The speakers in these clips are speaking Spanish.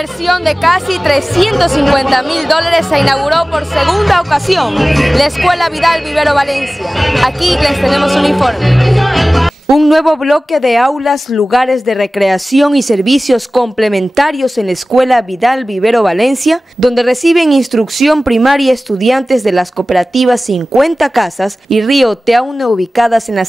inversión de casi 350 mil dólares se inauguró por segunda ocasión la Escuela Vidal Vivero Valencia. Aquí les tenemos un informe. Un nuevo bloque de aulas, lugares de recreación y servicios complementarios en la Escuela Vidal Vivero Valencia, donde reciben instrucción primaria estudiantes de las cooperativas 50 Casas y Río Teaune ubicadas en las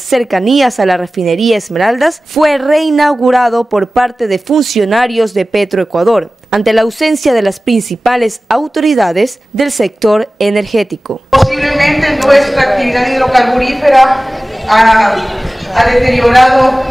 cercanías a la refinería Esmeraldas, fue reinaugurado por parte de funcionarios de Petroecuador ante la ausencia de las principales autoridades del sector energético. Posiblemente nuestra actividad hidrocarburífera ha ha deteriorado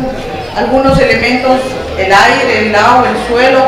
algunos elementos, el aire, el agua, el suelo,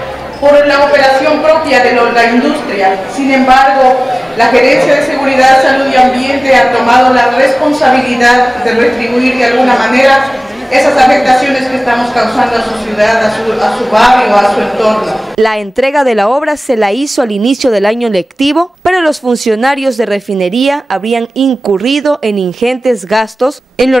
por la operación propia de la industria. Sin embargo, la Gerencia de Seguridad, Salud y Ambiente ha tomado la responsabilidad de retribuir de alguna manera esas afectaciones que estamos causando a su ciudad, a su, a su barrio, a su entorno. La entrega de la obra se la hizo al inicio del año lectivo, pero los funcionarios de refinería habrían incurrido en ingentes gastos en lo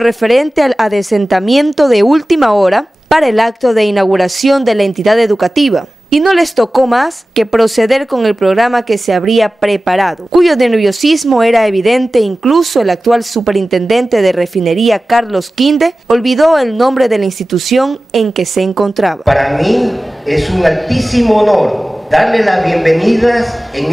referente al adesentamiento de última hora para el acto de inauguración de la entidad educativa y no les tocó más que proceder con el programa que se habría preparado, cuyo nerviosismo era evidente incluso el actual superintendente de refinería Carlos Quinde olvidó el nombre de la institución en que se encontraba. Para mí es un altísimo honor darle las bienvenidas en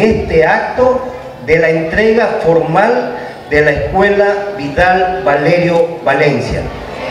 este acto de la entrega formal de la Escuela Vidal Valerio Valencia.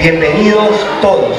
Bienvenidos todos.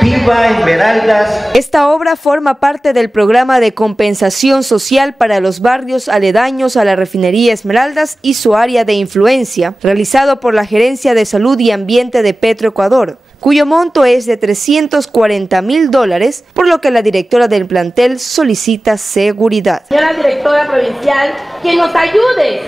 ¡Viva Esmeraldas! Esta obra forma parte del programa de compensación social para los barrios aledaños a la refinería Esmeraldas y su área de influencia, realizado por la Gerencia de Salud y Ambiente de Petroecuador cuyo monto es de 340 mil dólares, por lo que la directora del plantel solicita seguridad. Señora directora provincial, que nos ayude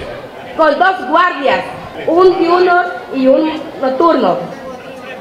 con dos guardias, un diurno y un nocturno,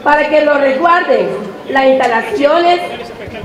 para que lo resguarden las instalaciones,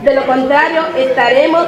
de lo contrario estaremos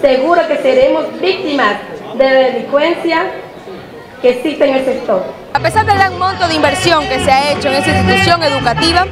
seguros que seremos víctimas de la delincuencia que existe en el sector. A pesar del gran monto de inversión que se ha hecho en esta institución educativa,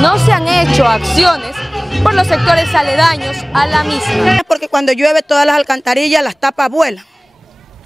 no se han hecho acciones por los sectores aledaños a la misma. Porque cuando llueve todas las alcantarillas, las tapas vuelan.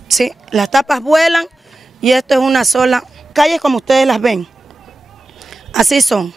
Sí, las tapas vuelan y esto es una sola calle como ustedes las ven. Así son.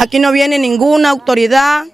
Aquí no viene ninguna autoridad,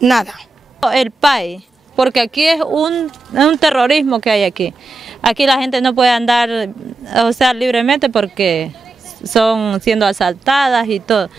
nada. El PAE, porque aquí es un, un terrorismo que hay aquí. Aquí la gente no puede andar, o sea, libremente porque son siendo asaltadas y todo.